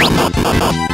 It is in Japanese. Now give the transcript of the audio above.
「you